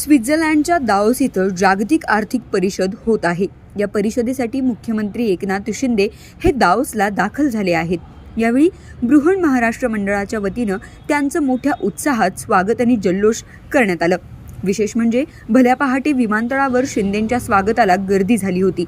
स्वित्झर्लंडच्या दाओस इथं जागतिक आर्थिक परिषद होत आहे. या परिषदेसाठी मुख्यमंत्री एकनाथ शिंदे हे दाओसला दाखल झाले आहेत. यावेळी बृहण महाराष्ट्र मंडळाच्या वतीनं त्यांचं मोठ्या उत्साहात स्वागत आणि जल्लोष करण्यात आलं. विशेष म्हणजे भल्या पहाटे विमानतळावर शिंदेंच्या स्वागताला गर्दी झाली होती.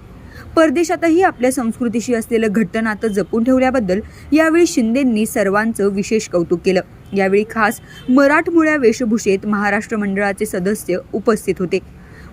परदेशातही आपल्या संस्कृतीशी असलेलं घट्ट नातं जपून ठेवल्याबद्दल यावेळी शिंदेंनी सर्वांचं विशेष कौतुक केलं. यावेळी खास मराठमोळ्या वेशभूषेत महाराष्ट्र मंडळाचे सदस्य उपस्थित होते.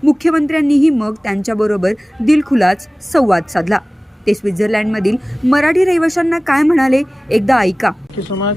मुख्यमंत्र्यांनीही मग त्यांच्याबरोबर दिलखुलास संवाद साधला. ते स्वित्झर्लंडमधील मराठी रहिवाशांना काय म्हणाले एकदा ऐका. थँक्यू सो मच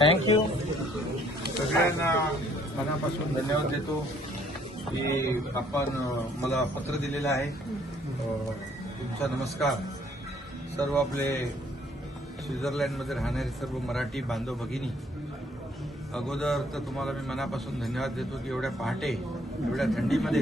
थँक्यू सगळ्यांना मनापासून धन्यवाद देतो की आपण मला पत्र दिलेलं आहे. अ, तुमचा नमस्कार. सर्व आपले स्वित्झर्लंडमध्ये राहणारे सर्व मराठी बांधव भगिनी अगोदर तर तुम्हाला मी मनापासून धन्यवाद देतो की एवढ्या पहाटे एवढ्या थंडीमध्ये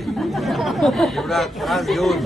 एवढा त्रास घेऊन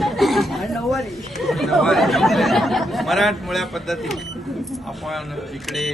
मराठमोळ्या पद्धतीत आपण इकडे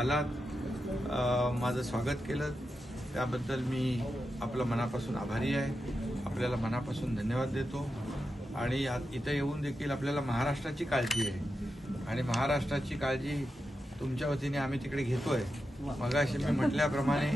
आलात. माझं स्वागत केलं. त्याबद्दल मी आपलं मनापासून आभारी आहे. आपल्याला मनापासून धन्यवाद देतो. आणि इथं येऊन देखील आपल्याला महाराष्ट्राची काळजी आहे. आणि महाराष्ट्राची काळजी तुमच्या वतीने आम्ही तिकडे घेतोय. मगाशी मी म्हटल्याप्रमाणे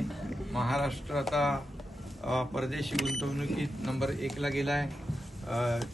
महाराष्ट्र आता परदेशी गुंतवणुकीत नंबर एकला गेला आहे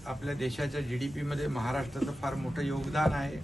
आपल्या देशाच्या जी डी पीमध्ये महाराष्ट्राचं फार मोठं योगदान आहे.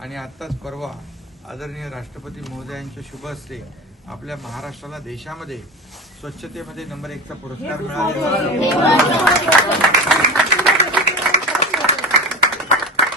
आणि आत्ताच परवा आदरणीय राष्ट्रपती महोदयांच्या शुभ असते आपल्या महाराष्ट्राला देशामध्ये स्वच्छतेमध्ये नंबर एकचा पुरस्कार मिळालेला आहे.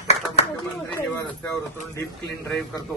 आता मुख्यमंत्री जेव्हा रस्त्यावर उतरून डीप क्लीन ड्राईव्ह करतो.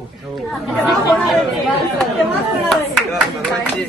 सर्वांची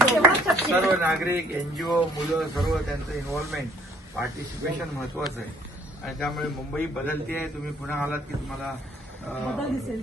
सर्व नागरिक एनजीओ मुलं सर्व त्यांचं इन्व्हॉल्वमेंट पार्टिसिपेशन महत्वाचं आहे. आणि त्यामुळे मुंबई बदलती आहे. तुम्ही पुन्हा आलात की तुम्हाला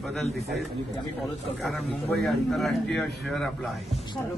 बदल दिसेल. कारण मुंबई आंतरराष्ट्रीय शहर आपलं आहे.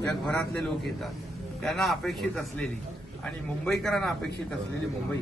जगभरातले लोक येतात. त्यांना अपेक्षित असलेली आणि मुंबईकरांना अपेक्षित असलेली मुंबई.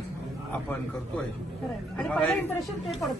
आपण करतोय.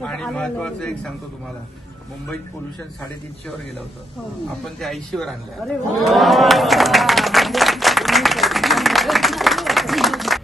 आणि महत्वाचं एक सांगतो तुम्हाला. मुंबईत पोल्युशन साडेतीनशे वर गेलं होतं. आपण ते ऐंशी वर आणलं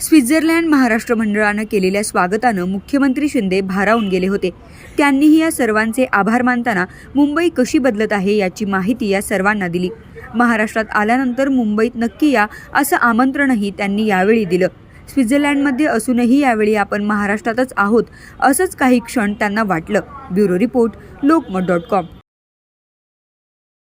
स्वित्झर्लंड महाराष्ट्र मंडळानं केलेल्या स्वागतानं मुख्यमंत्री शिंदे भारावून गेले होते. त्यांनीही या सर्वांचे आभार मानताना मुंबई कशी बदलत आहे याची माहिती या सर्वांना दिली. महाराष्ट्रात आल्यानंतर मुंबईत नक्की या असं आमंत्रणही त्यांनी यावेळी दिलं. स्वित्झर्लंडमध्ये असूनही यावेळी आपण महाराष्ट्रातच आहोत. असंच काही क्षण त्यांना वाटलं. Bureau report Lokmat dot com.